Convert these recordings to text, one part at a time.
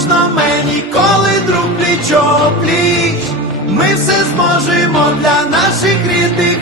можна мені, коли друг плічо пліч. Ми все зможемо для наших рідних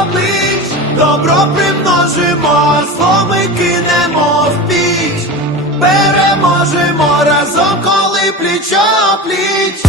облич. Добро примножимо, зло ми кинемо в піч. Переможемо разом, коли плічо пліч.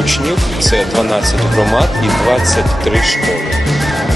учнів, це 12 громад і 23 школи.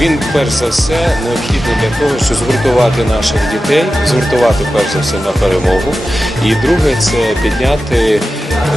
Він перш за все необхідний для того, щоб згуртувати наших дітей, згуртувати перш за все на перемогу. І друге це підняти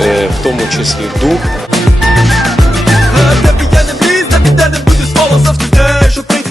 е, в тому числі дух. Що ти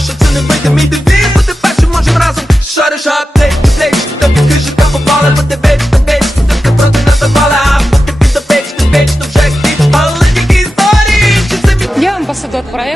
що це не вийде. Мій девіз Бути першим можем разом шариш. Аптек, плеч Та під крижика попали, бо ти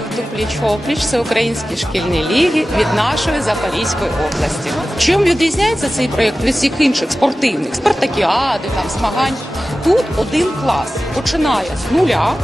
проекту Пліч опліч Всеукраїнські шкільні ліги від нашої Запорізької області. Чим відрізняється цей проект від всіх інших спортивних спартакіади, там змагань? Тут один клас починає з нуля.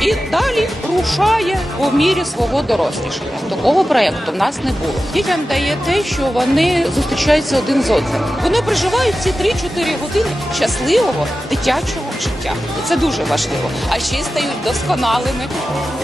І далі рушає по мірі свого дорослішання. Такого проекту в нас не було. Дітям дає те, що вони зустрічаються один з одним. Вони проживають ці 3-4 години щасливого дитячого життя. І це дуже важливо. А ще й стають досконалими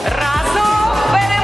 разом. 欢迎